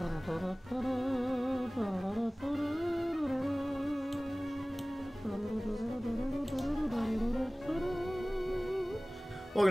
Welcome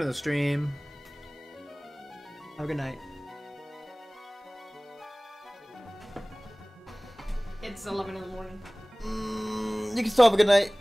to the stream. Have a good night. It's 11 in the morning. Mm, you can still have a good night.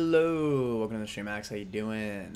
Hello, welcome to the stream, Max. How you doing?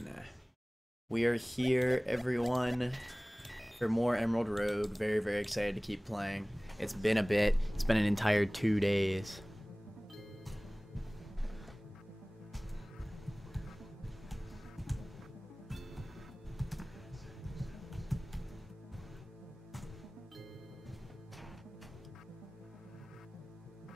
We are here, everyone, for more Emerald Rogue. Very, very excited to keep playing. It's been a bit. It's been an entire two days.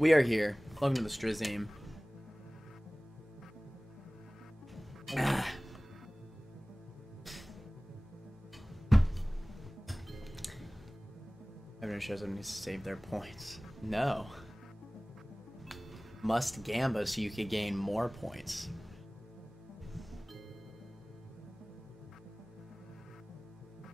We are here. Welcome to the Strizim. Ah. Everyone shows them to save their points. No. Must gamba so you could gain more points.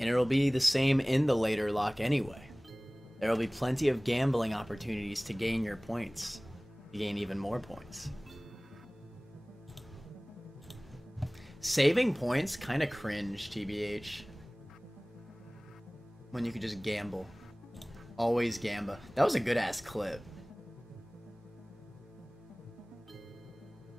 And it'll be the same in the later lock anyway. There will be plenty of gambling opportunities to gain your points. To gain even more points. Saving points, kind of cringe, TBH. When you could just gamble. Always gamba. That was a good ass clip.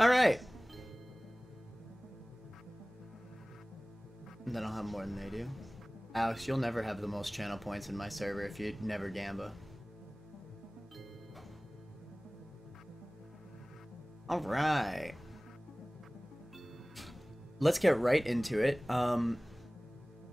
All right. Then I'll have more than they do. Alex, you'll never have the most channel points in my server if you never gamba. All right. Let's get right into it. Um,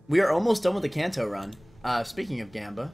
we are almost done with the Kanto run. Uh, speaking of gamba,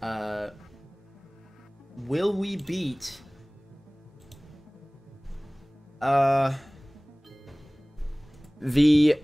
uh, will we beat uh, the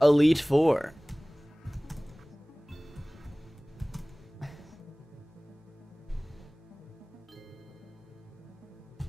Elite Four.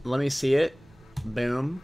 Let me see it. Boom.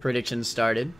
Prediction started.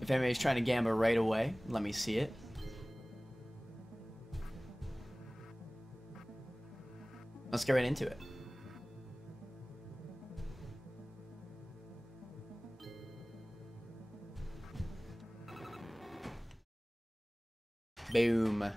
If anybody's trying to gamble right away, let me see it. Let's get right into it. Boom.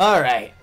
Alright.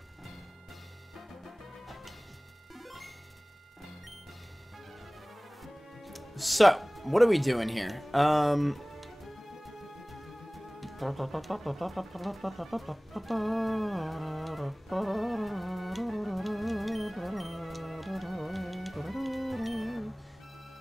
So, what are we doing here? Um...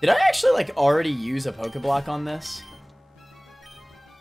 Did I actually, like, already use a Pokeblock on this?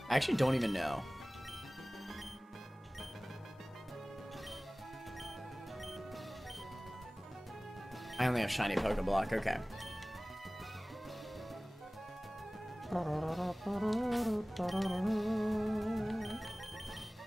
I actually don't even know. I only have shiny Pokeblock, okay.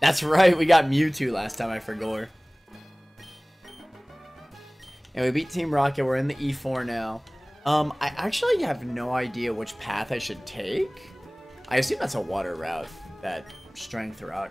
That's right, we got Mewtwo last time I forgot. And we beat Team Rocket, we're in the E4 now. Um, I actually have no idea which path I should take. I assume that's a water route, that strength route.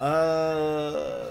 Uh,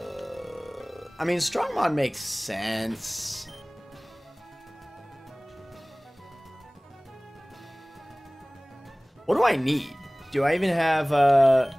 I mean, strong mod makes sense. What do I need? Do I even have, uh...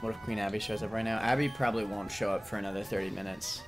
What if Queen Abby shows up right now? Abby probably won't show up for another 30 minutes.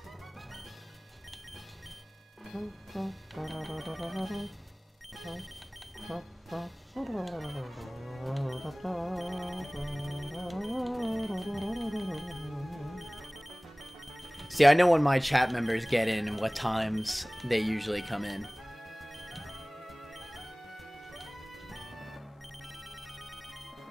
See, I know when my chat members get in and what times they usually come in.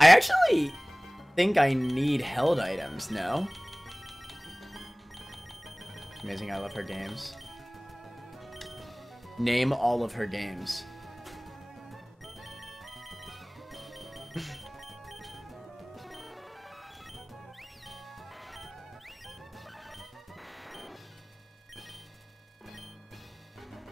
I actually think I need held items, no? Amazing, I love her games. Name all of her games.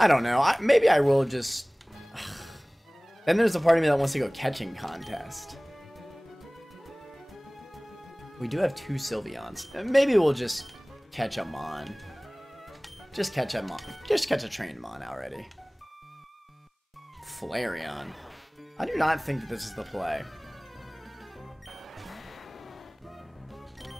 I don't know. I, maybe I will just... then there's a part of me that wants to go catching contest. We do have two Sylveons. Maybe we'll just catch a Mon. Just catch a Mon. Just catch a trained Mon already. Flareon. I do not think that this is the play.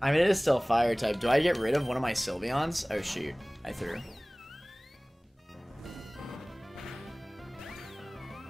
I mean, it is still fire type. Do I get rid of one of my Sylveons? Oh, shoot. I threw.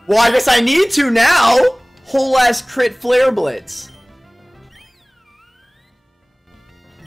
Well, I guess I need to now! Whole ass crit Flare Blitz.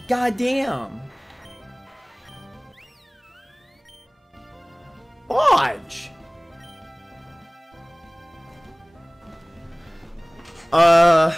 God damn. Bodge. Uh...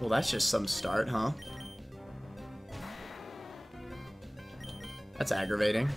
Well, that's just some start, huh? That's aggravating.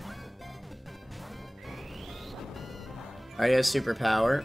Alright, he has superpower.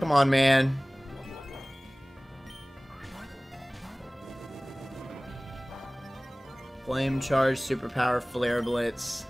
Come on, man. Flame charge, superpower, flare blitz.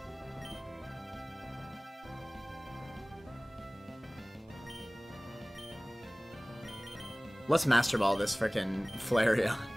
Let's master ball this freaking Flareon.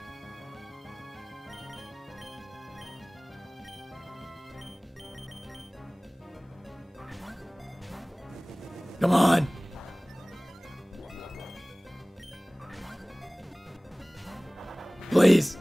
Please!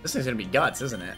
This thing's gonna be guts, isn't it?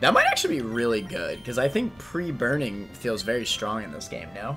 That might actually be really good, because I think pre-burning feels very strong in this game, no?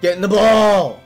Get in the ball!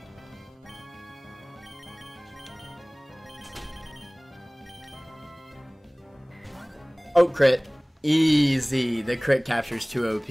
Oh, crit. Easy. The crit captures 2 OP.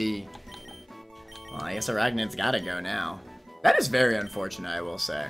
Well, I guess Arachnid's gotta go now. That is very unfortunate, I will say.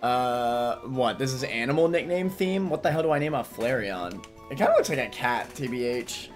Uh, what? This is animal nickname theme? What the hell do I name a Flareon? It kind of looks like a cat, TBH.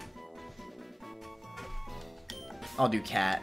I'll do cat.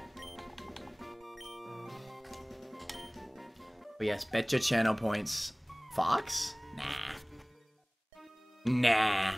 But yes, bet your channel points. Fox? Nah. Nah.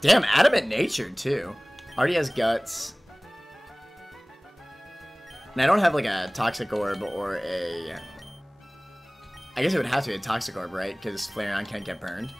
Damn, adamant nature too. Already has guts. And I don't have like a toxic orb or a I guess it would have to be a Toxic Orb, right? Because Flareon can't get burned.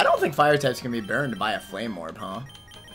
I don't think Fire types can be burned by a Flame Orb, huh?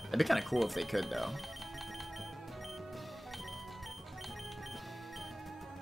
That'd be kind of cool if they could, though.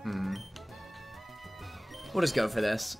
Hmm. We'll just go for this.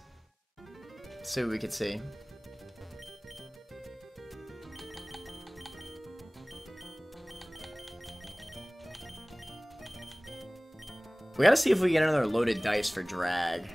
See what we could see. We gotta see if we get another loaded dice for drag.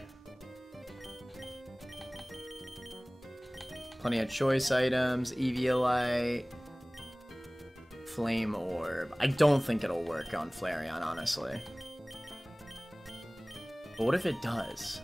Plenty of choice items, Eviolite, Flame Orb. I don't think it'll work on Flareon, honestly. But what if it does?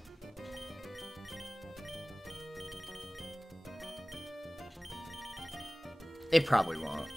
It probably won't.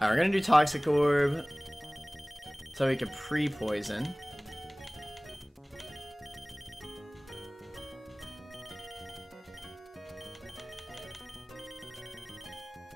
Alright, we're gonna do Toxic Orb. So we can pre-poison.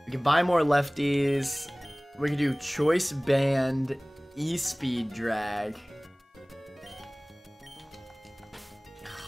We can buy more lefties. We can do Choice Band, E-Speed Drag.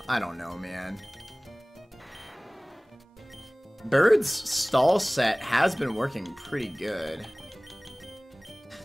I don't know, man. Bird's stall set has been working pretty good.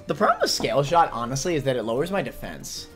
The problem with Scale Shot, honestly, is that it lowers my defense.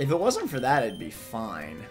If it wasn't for that, it'd be fine.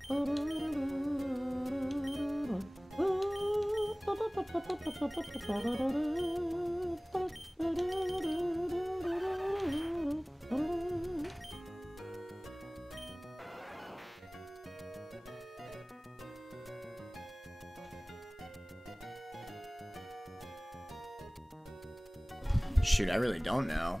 Shoot, I really don't know.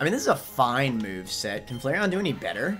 I mean, this is a fine move set. Can Flareon do any better?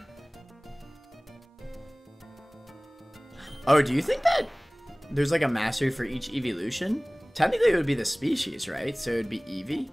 Oh, do you think that there's like a mastery for each evolution? Technically, it would be the species, right? So it would be Eevee.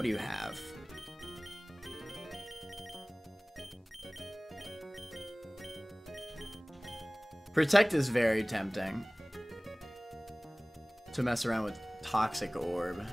What do you have? Protect is very tempting. To mess around with Toxic Orb.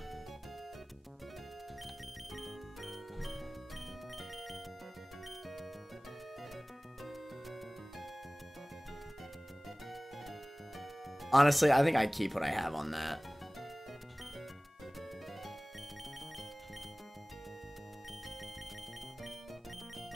Honestly, I think I'd keep what I have on that.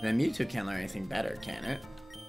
And then Mewtwo can't learn anything better, can it?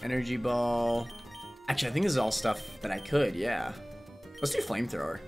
Energy Ball. Actually, I think this is all stuff that I could, yeah. Let's do Flamethrower.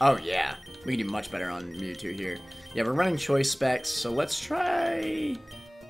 Oh, yeah. We can do much better on Mewtwo here. Yeah, we're running choice specs, so let's try...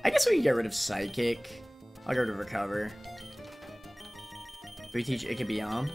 I guess we can get rid of Psychic. I'll rid of Recover. We teach Ikebiyam?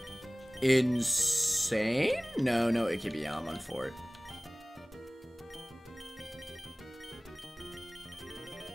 Insane? No, no Ikebiyam on Fort.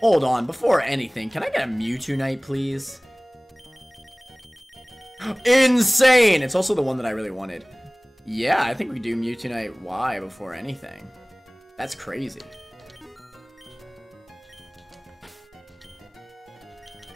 Hold on, before anything, can I get a Mewtwonite, please? Insane! It's also the one that I really wanted. Yeah, I think we do Mewtwonite Y before anything. That's crazy.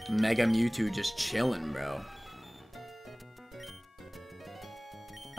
Mega Mewtwo just chilling, bro.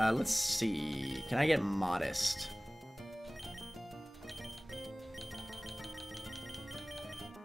Uh, let's see. Can I get Modest?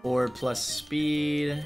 Or plus speed.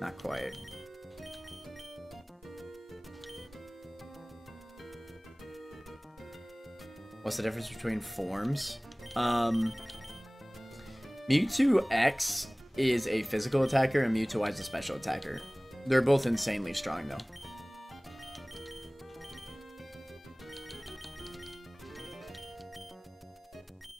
Not quite. What's the difference between forms? Um, Mewtwo X is a physical attacker and Mewtwo Y is a special attacker. They're both insanely strong though.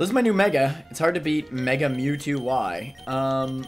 This is my new Mega. It's hard to beat Mega Mewtwo Y. Um,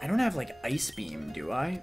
I don't have like Ice Beam, do I?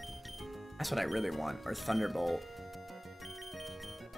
That's what I really want. Or Thunderbolt.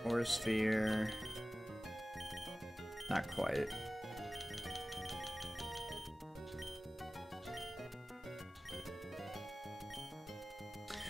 Aura Sphere. Not quite.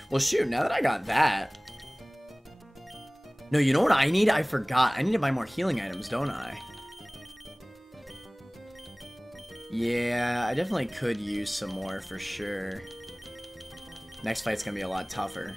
Well, shoot, now that I got that... No, you know what I need? I forgot. I need to buy more healing items, don't I? Yeah, I definitely could use some more for sure. Next fight's gonna be a lot tougher.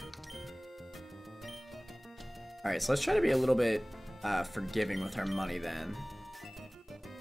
Alright, so let's try to be a little bit uh, forgiving with our money then.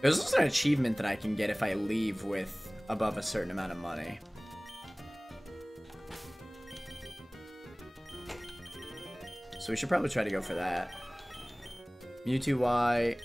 There's also an achievement that I can get if I leave with above a certain amount of money. So we should probably try to go for that. Mewtwo Y.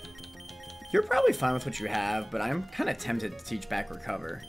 You're probably fine with what you have, but I'm kind of tempted to teach back recover.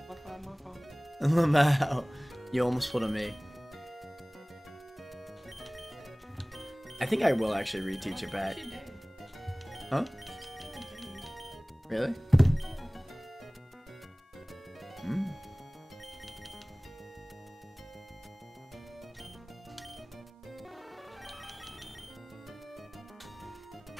Lamau. You almost pulled a me. I think I will actually reteach it back. Huh? Really?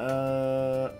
Uh,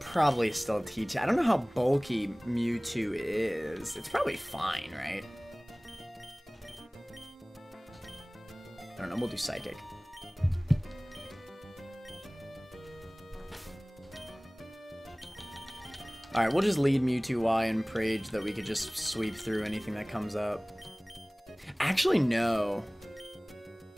probably still teach. I don't know how bulky Mewtwo is. It's probably fine, right? I don't know. We'll do Psychic. Alright, we'll just lead Mewtwo Y and Prage that we could just sweep through anything that comes up. Actually, no.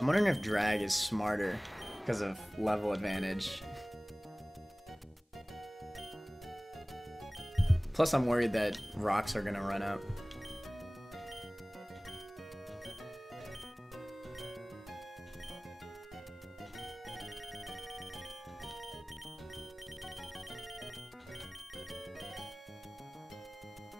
I'm wondering if Drag is smarter because of level advantage. Plus, I'm worried that rocks are gonna run up.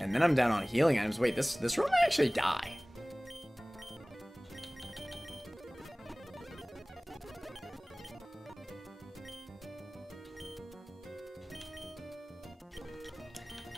And then I'm down on healing items. Wait, this this room might actually die.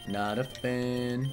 Not a fan.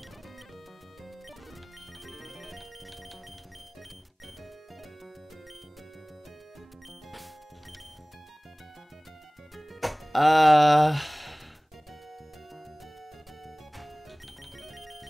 Uh...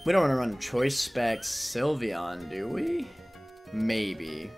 We don't want to run Choice Spec Sylveon, do we? Maybe.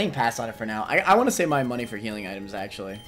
I think pass on it for now. I, I want to save my money for healing items, actually.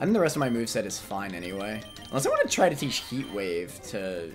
I think the rest of my moveset is fine anyway. Unless I want to try to teach Heat Wave to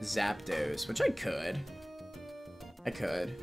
Zapdos, which I could. I could.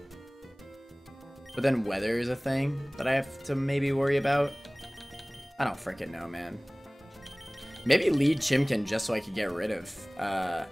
But then weather is a thing that I have to maybe worry about. I don't freaking know, man. Maybe lead Chimkin just so I could get rid of uh,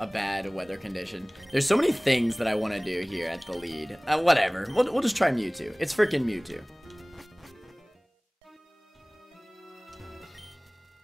a bad weather condition. There's so many things that I want to do here at the lead. Uh, whatever. We'll, we'll just try Mewtwo. It's freaking Mewtwo.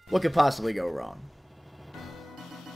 What could possibly go wrong?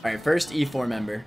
Alright, first E4 member.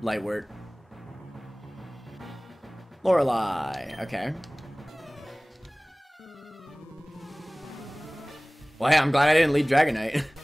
Light work. Lorelei. Okay. Well, hey, I'm glad I didn't lead Dragonite.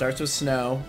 Starts with snow.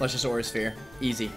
Let's just Aura Sphere. Easy.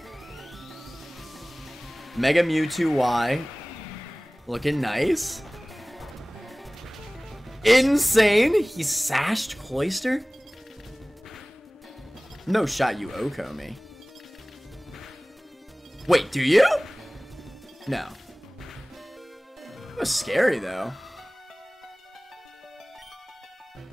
Mega Mewtwo Y. Looking nice. Insane! He sashed Cloyster? No shot you OHKO me. Wait, do you? No. That was scary though.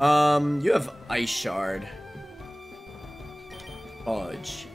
Um, you have Ice Shard. Fudge.